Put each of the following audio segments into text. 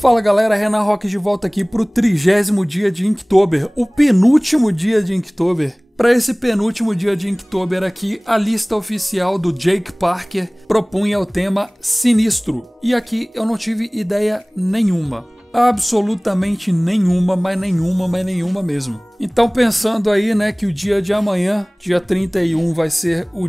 Fala galera, Renan Rock de volta aqui pro trigésimo dia de Inktober, o penúltimo dia de Inktober. Para esse penúltimo dia de Inktober aqui, a lista oficial do Jake Parker propunha o tema Sinistro. E aqui eu não tive ideia nenhuma. Absolutamente nenhuma, mas nenhuma, mas nenhuma mesmo. Então pensando aí, né, que o dia de amanhã, dia 31, vai ser o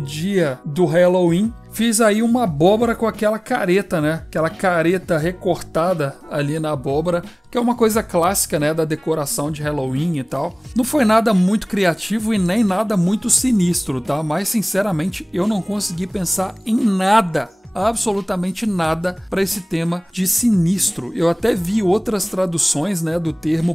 dia do Halloween, fiz aí uma abóbora com aquela careta, né? Aquela careta recortada ali na abóbora, que é uma coisa clássica, né, da decoração de Halloween e tal. Não foi nada muito criativo e nem nada muito sinistro, tá? Mas sinceramente, eu não consegui pensar em nada absolutamente nada para esse tema de sinistro. Eu até vi outras traduções, né, do termo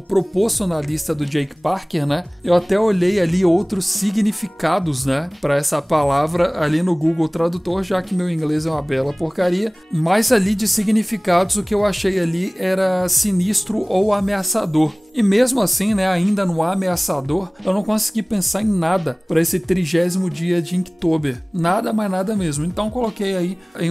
proposto na lista do Jake Parker, né? Eu até olhei ali outros significados, né, para essa palavra ali no Google Tradutor, já que meu inglês é uma bela porcaria. Mas ali de significados o que eu achei ali era sinistro ou ameaçador. E mesmo assim, né, ainda no ameaçador, eu não consegui pensar em nada para esse trigésimo dia de Inktober. Nada, mais nada mesmo. Então coloquei aí em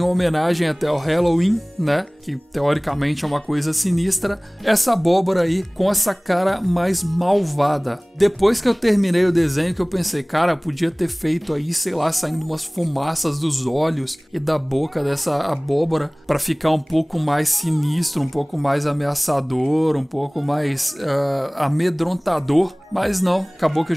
homenagem até ao Halloween, né, que teoricamente é uma coisa sinistra, essa abóbora aí com essa cara mais malvada. Depois que eu terminei o desenho que eu pensei, cara, podia ter feito aí, sei lá, saindo umas fumaças dos olhos e da boca dessa abóbora para ficar um pouco mais sinistro, um pouco mais ameaçador, um pouco mais uh, uh, amedrontador, mas não, acabou que eu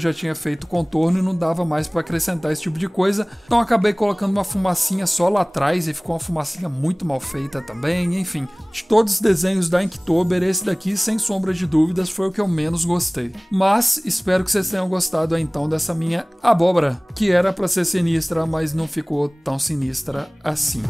já tinha feito o contorno e não dava mais para acrescentar esse tipo de coisa. Então acabei colocando uma fumacinha só lá atrás e ficou uma fumacinha muito mal feita também. Enfim, de todos os desenhos da Inktober, esse daqui, sem sombra de dúvidas, foi o que eu menos gostei. Mas espero que vocês tenham gostado então dessa minha abóbora, que era para ser sinistra, mas não ficou tão sinistra assim.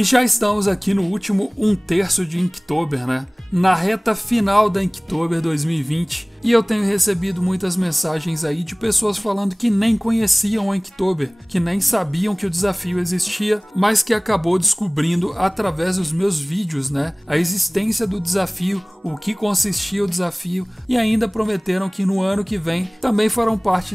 E já estamos aqui no último um terço de Inktober, né? Na reta final da Inktober 2020, e eu tenho recebido muitas mensagens aí de pessoas falando que nem conheciam o Inktober, que nem sabiam que o desafio existia, mas que acabou descobrindo através dos meus vídeos, né, a existência do desafio, o que consistia o desafio e ainda prometeram que no ano que vem também farão parte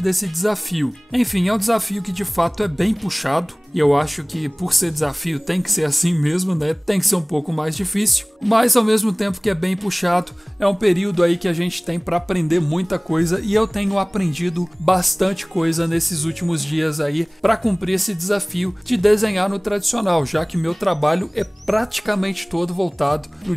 desse desafio. Enfim, é um desafio que de fato é bem puxado, e eu acho que por ser desafio tem que ser assim mesmo, né? Tem que ser um pouco mais difícil, mas ao mesmo tempo que é bem puxado, é um período aí que a gente tem para muita coisa e eu tenho aprendido bastante coisa nesses últimos dias aí para cumprir esse desafio de desenhar no tradicional, já que meu trabalho é praticamente todo voltado pro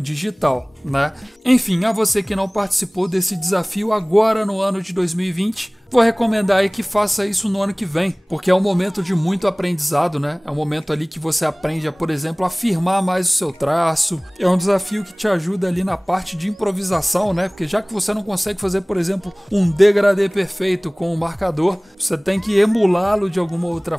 digital, né? Enfim, a você que não participou desse desafio agora no ano de 2020, Vou recomendar aí que faça isso no ano que vem, porque é um momento de muito aprendizado, né? É um momento ali que você aprende a, por exemplo, afirmar mais o seu traço. É um desafio que te ajuda ali na parte de improvisação, né? Porque já que você não consegue fazer, por exemplo, um degradê perfeito com o marcador, você tem que emulá-lo de alguma outra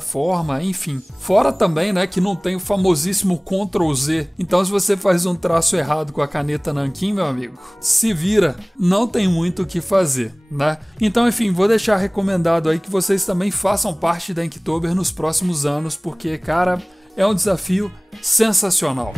forma, enfim. Fora também, né, que não tem o famosíssimo Ctrl Z. Então, se você faz um traço errado com a caneta Nankin, meu amigo, se vira, não tem muito o que fazer, né? Então, enfim, vou deixar deixar recomendado aí que vocês também façam parte da Inktober nos próximos anos, porque, cara, é um desafio sensacional.